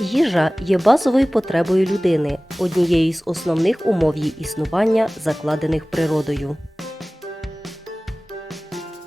Їжа є базовою потребою людини, однією з основних умов її існування, закладених природою.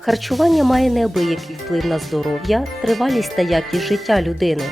Харчування має неабиякий вплив на здоров'я, тривалість та якість життя людини,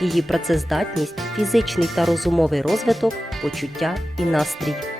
її працездатність, фізичний та розумовий розвиток, почуття і настрій.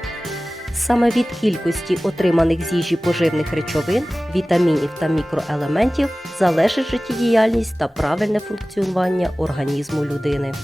Саме від кількості отриманих з їжі поживних речовин, вітамінів та мікроелементів залежить життєдіяльність та правильне функціонування організму людини.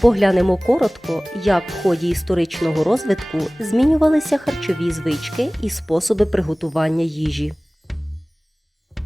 Поглянемо коротко, як в ході історичного розвитку змінювалися харчові звички і способи приготування їжі.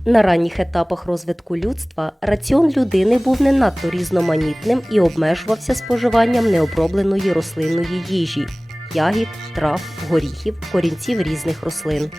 На ранніх етапах розвитку людства раціон людини був не надто різноманітним і обмежувався споживанням необробленої рослинної їжі, ягід, трав, горіхів, корінців різних рослин.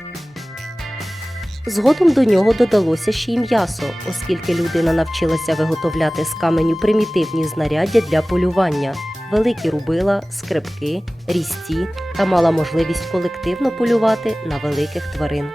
Згодом до нього додалося ще й м'ясо, оскільки людина навчилася виготовляти з каменю примітивні знаряддя для полювання, великі рубила, скрипки, різці та мала можливість колективно полювати на великих тварин.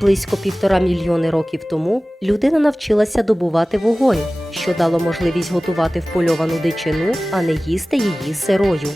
Близько півтора мільйони років тому людина навчилася добувати вогонь, що дало можливість готувати впольовану дичину, а не їсти її сирою.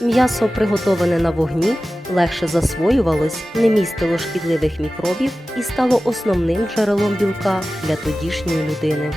М'ясо, приготоване на вогні, легше засвоювалось, не містило шкідливих мікробів і стало основним джерелом білка для тодішньої людини.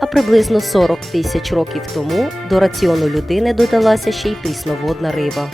А приблизно 40 тисяч років тому до раціону людини додалася ще й прісноводна риба.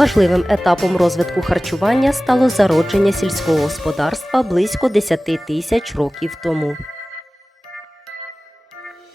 Важливим етапом розвитку харчування стало зародження сільського господарства близько 10 тисяч років тому.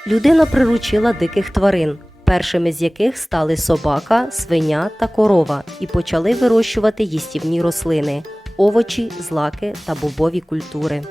Людина приручила диких тварин, першими з яких стали собака, свиня та корова, і почали вирощувати їстівні рослини, овочі, злаки та бобові культури.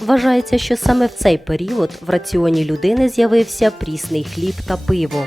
Вважається, що саме в цей період в раціоні людини з'явився прісний хліб та пиво.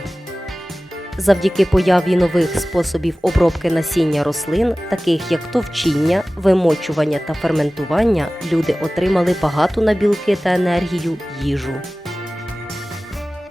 Завдяки появі нових способів обробки насіння рослин, таких як товчіння, вимочування та ферментування, люди отримали багату на білки та енергію їжу.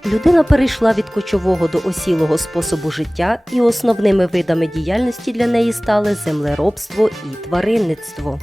Людина перейшла від кочового до осілого способу життя, і основними видами діяльності для неї стали землеробство і тваринництво.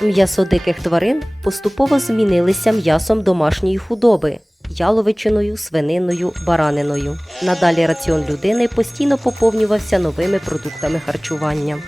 М'ясо диких тварин поступово змінилися м'ясом домашньої худоби яловичиною, свининою, бараниною. Надалі раціон людини постійно поповнювався новими продуктами харчування.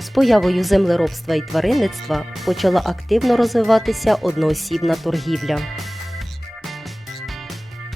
З появою землеробства і тваринництва почала активно розвиватися одноосібна торгівля.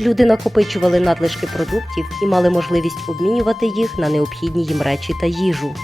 Люди накопичували надлишки продуктів і мали можливість обмінювати їх на необхідні їм речі та їжу.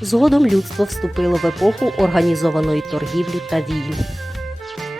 Згодом людство вступило в епоху організованої торгівлі та війн.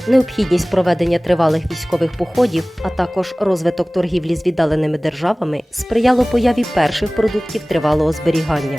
Необхідність проведення тривалих військових походів, а також розвиток торгівлі з віддаленими державами сприяло появі перших продуктів тривалого зберігання: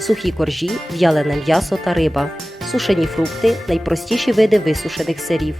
сухі коржі, в'ялене м'ясо та риба, сушені фрукти найпростіші види висушених сирів.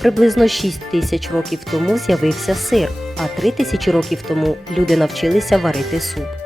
Приблизно 6 тисяч років тому з'явився сир, а 3 тисячі років тому люди навчилися варити суп.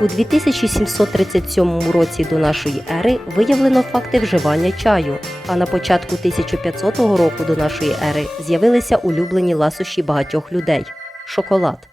У 2737 році до нашої ери виявлено факти вживання чаю, а на початку 1500 року до нашої ери з'явилися улюблені ласощі багатьох людей шоколад.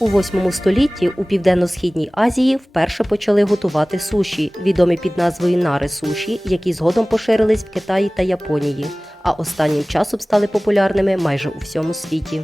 У 8 столітті у Південно-Східній Азії вперше почали готувати суші, відомі під назвою нари суші, які згодом поширились в Китаї та Японії, а останнім часом стали популярними майже у всьому світі.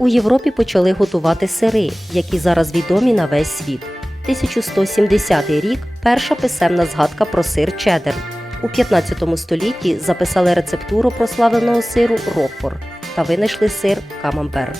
У Європі почали готувати сири, які зараз відомі на весь світ. 1170 рік перша писемна згадка про сир чеддер. У 15 столітті записали рецептуру прославленого сиру Рокфор та винайшли сир камамбер.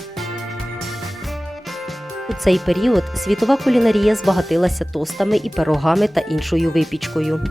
У цей період світова кулінарія збагатилася тостами і пирогами та іншою випічкою.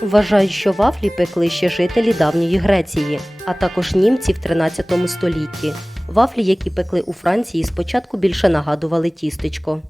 Вважають, що вафлі пекли ще жителі давньої Греції, а також німці в 13 столітті. Вафлі, які пекли у Франції, спочатку більше нагадували тістечко.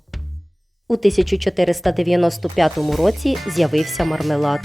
У 1495 році з'явився мармелад.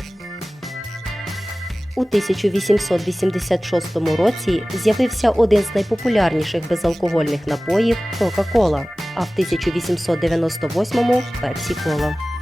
У 1886 році з'явився один з найпопулярніших безалкогольних напоїв Кока-Кола, а в 1898 Пепсі-Кола.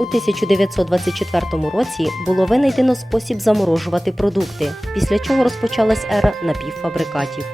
У 1924 році було винайдено спосіб заморожувати продукти, після чого розпочалась ера напівфабрикатів.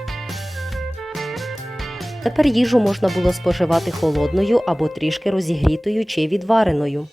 Тепер їжу можна було споживати холодною або трішки розігрітою чи відвареною.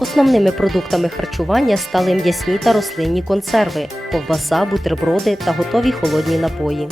Основними продуктами харчування стали м'ясні та рослинні консерви, ковбаса, бутерброди та готові холодні напої.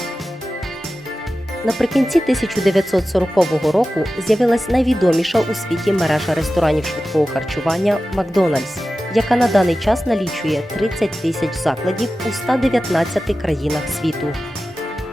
Наприкінці 1940 року з'явилась найвідоміша у світі мережа ресторанів швидкого харчування Макдональдс, яка на даний час налічує 30 тисяч закладів у 119 країнах світу.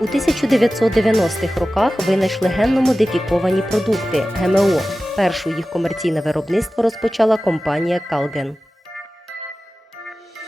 У 1990-х роках винайшли генно модифіковані продукти ГМО. Першу їх комерційне виробництво розпочала компанія Калген.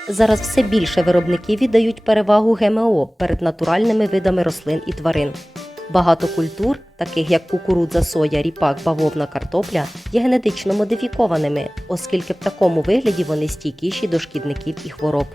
Зараз все більше виробників віддають перевагу ГМО перед натуральними видами рослин і тварин. Багато культур, таких як кукурудза, соя, ріпак, бавовна, картопля, є генетично модифікованими, оскільки в такому вигляді вони стійкіші до шкідників і хвороб.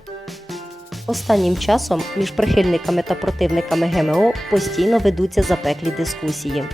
Останнім часом між прихильниками та противниками ГМО постійно ведуться запеклі дискусії.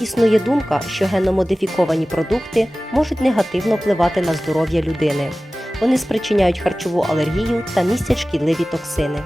Існує думка, що генномодифіковані продукти можуть негативно впливати на здоров'я людини. Вони спричиняють харчову алергію та містять шкідливі токсини.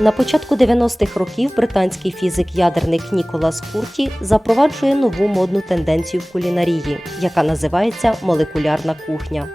На початку 90-х років британський фізик-ядерник Ніколас Курті запроваджує нову модну тенденцію в кулінарії, яка називається молекулярна кухня.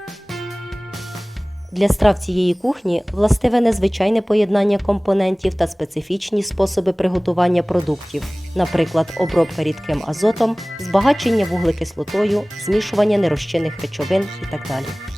Для страв цієї кухні властиве незвичайне поєднання компонентів та специфічні способи приготування продуктів, наприклад, обробка рідким азотом, збагачення вуглекислотою, змішування нерозчинних речовин і так далі.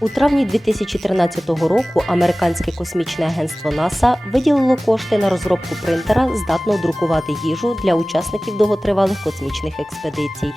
У травні 2013 року американське космічне агентство НАСА виділило кошти на розробку принтера, здатного друкувати їжу для учасників довготривалих космічних експедицій.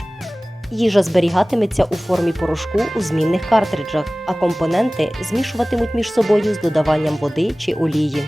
Їжа зберігатиметься у формі порошку у змінних картриджах, а компоненти змішуватимуть між собою з додаванням води чи олії.